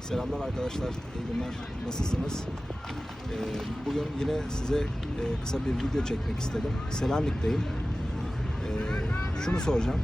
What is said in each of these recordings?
Selamlar arkadaşlar, iyi günler. Nasılsınız? Ee, bugün yine size e, kısa bir video çekmek istedim. Selanik'teyim. Ee, şunu soracağım.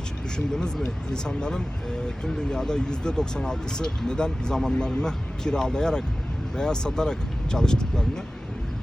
Hiç düşündünüz mü insanların e, tüm dünyada %96'sı neden zamanlarını kiralayarak veya satarak çalıştıklarını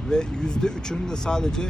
ve %3'ünün de sadece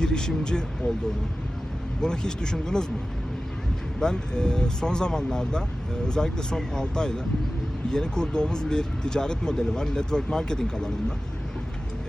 girişimci olduğunu. Bunu hiç düşündünüz mü? Ben e, son zamanlarda özellikle son 6 ayda yeni kurduğumuz bir ticaret modeli var network marketing alanında.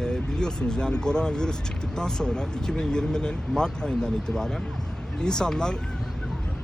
E, biliyorsunuz yani koronavirüs çıktıktan sonra 2020'nin Mart ayından itibaren insanlar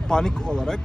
panik olarak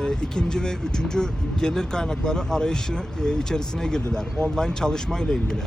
e, ikinci ve üçüncü gelir kaynakları arayışı e, içerisine girdiler. Online çalışma ile ilgili.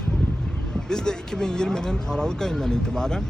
Biz de 2020'nin Aralık ayından itibaren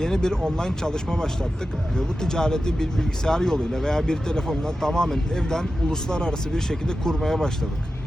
yeni bir online çalışma başlattık ve bu ticareti bir bilgisayar yoluyla veya bir telefonla tamamen evden uluslararası bir şekilde kurmaya başladık.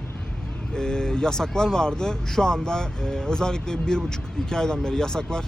Ee, yasaklar vardı. Şu anda e, özellikle bir buçuk iki aydan beri yasaklar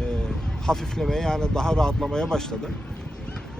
e, hafiflemeye yani daha rahatlamaya başladı.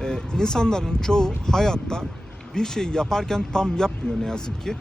Ee, insanların çoğu hayatta bir şey yaparken tam yapmıyor ne yazık ki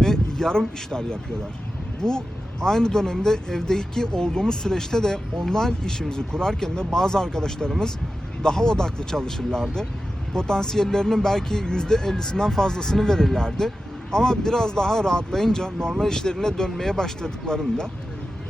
ve yarım işler yapıyorlar. Bu aynı dönemde evdeki olduğumuz süreçte de online işimizi kurarken de bazı arkadaşlarımız daha odaklı çalışırlardı. Potansiyellerinin belki %50'sinden fazlasını verirlerdi. Ama biraz daha rahatlayınca normal işlerine dönmeye başladıklarında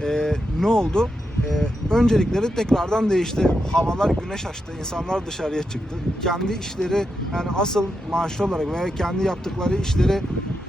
e, ne oldu? E, öncelikleri tekrardan değişti. Havalar güneş açtı, insanlar dışarıya çıktı. Kendi işleri yani asıl maaşlı olarak veya kendi yaptıkları işleri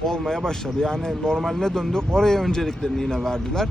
olmaya başladı. Yani normaline döndü. Oraya önceliklerini yine verdiler.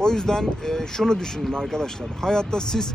O yüzden e, şunu düşünün arkadaşlar. Hayatta siz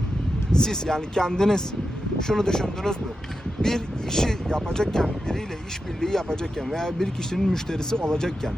siz yani kendiniz şunu düşündünüz mü? Bir işi yapacakken, biriyle işbirliği yapacakken veya bir kişinin müşterisi olacakken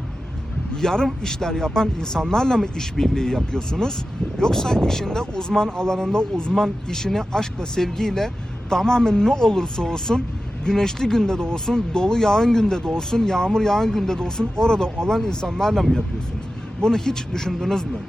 yarım işler yapan insanlarla mı işbirliği yapıyorsunuz? Yoksa işinde uzman alanında uzman işini aşkla, sevgiyle tamamen ne olursa olsun güneşli günde de olsun, dolu yağan günde de olsun, yağmur yağan günde de olsun orada olan insanlarla mı yapıyorsunuz? Bunu hiç düşündünüz mü?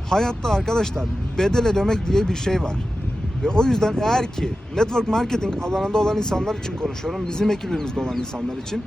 Hayatta arkadaşlar bedel ödemek diye bir şey var. Ve o yüzden eğer ki network marketing alanında olan insanlar için konuşuyorum, bizim ekibimizde olan insanlar için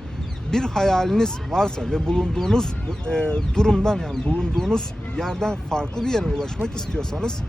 bir hayaliniz varsa ve bulunduğunuz e, durumdan yani bulunduğunuz yerden farklı bir yere ulaşmak istiyorsanız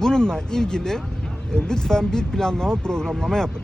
bununla ilgili e, lütfen bir planlama programlama yapın.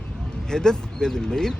Hedef belirleyin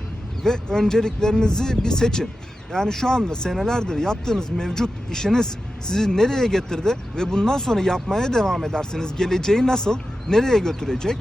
ve önceliklerinizi bir seçin. Yani şu anda senelerdir yaptığınız mevcut işiniz sizi nereye getirdi ve bundan sonra yapmaya devam ederseniz geleceği nasıl, nereye götürecek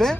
ve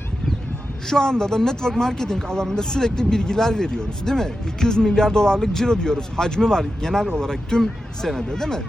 şu anda da network marketing alanında sürekli bilgiler veriyoruz değil mi? 200 milyar dolarlık ciro diyoruz. Hacmi var genel olarak tüm senede değil mi?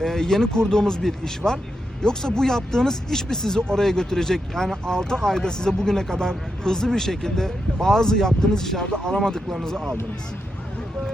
Ee, yeni kurduğumuz bir iş var. Yoksa bu yaptığınız iş mi sizi oraya götürecek? Yani 6 ayda size bugüne kadar hızlı bir şekilde bazı yaptığınız işlerde alamadıklarınızı aldınız.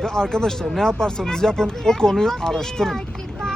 Ve arkadaşlar ne yaparsanız yapın o konuyu araştırın.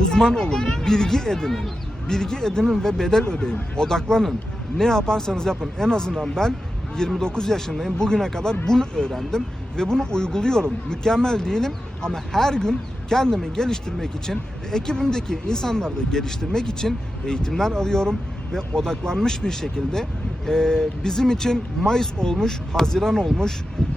Uzman olun, bilgi edinin. Bilgi edinin ve bedel ödeyin. Odaklanın. Ne yaparsanız yapın. En azından ben 29 yaşındayım. Bugüne kadar bunu öğrendim ve bunu uyguluyorum. Mükemmel değilim ama her gün kendimi geliştirmek için ve ekibimdeki insanları da geliştirmek için eğitimler alıyorum ve odaklanmış bir şekilde e, bizim için Mayıs olmuş, Haziran olmuş,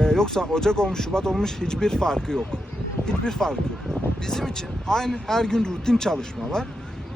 e, yoksa Ocak olmuş, Şubat olmuş hiçbir farkı yok. Hiçbir farkı yok. Bizim için aynı her gün rutin çalışma var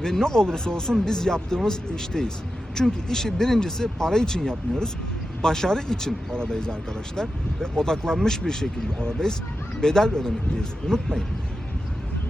ve ne olursa olsun biz yaptığımız işteyiz. Çünkü işi birincisi para için yapmıyoruz. Başarı için oradayız arkadaşlar ve odaklanmış bir şekilde oradayız. Bedel ödemekteyiz. Unutmayın.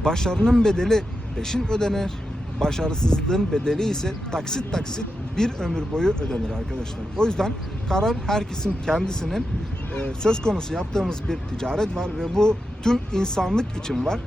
Başarının bedeli peşin ödenir. Başarısızlığın bedeli ise taksit taksit bir ömür boyu ödenir arkadaşlar. O yüzden karar herkesin kendisinin e, söz konusu yaptığımız bir ticaret var ve bu tüm insanlık için var.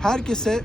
Herkese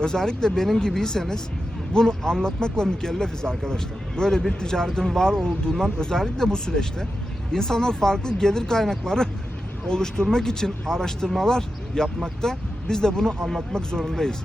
özellikle benim gibiyseniz bunu anlatmakla mükellefiz arkadaşlar. Böyle bir ticaretin var olduğundan özellikle bu süreçte insanlar farklı gelir kaynakları oluşturmak için araştırmalar yapmakta. Biz de bunu anlatmak zorundayız.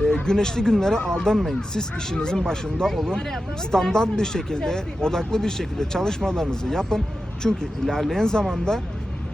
Ee, güneşli günlere aldanmayın. Siz işinizin başında olun. Standart bir şekilde, odaklı bir şekilde çalışmalarınızı yapın. Çünkü ilerleyen zamanda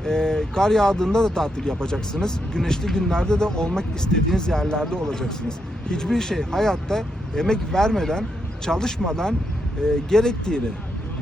e, kar yağdığında da tatil yapacaksınız. Güneşli günlerde de olmak istediğiniz yerlerde olacaksınız. Hiçbir şey hayatta emek vermeden, çalışmadan, e, gerektiğini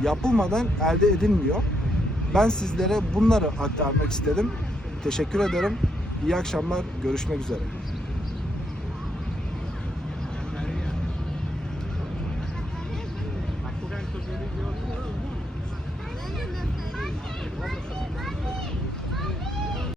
yapılmadan elde edilmiyor. Ben sizlere bunları aktarmak istedim. Teşekkür ederim. İyi akşamlar. Görüşmek üzere.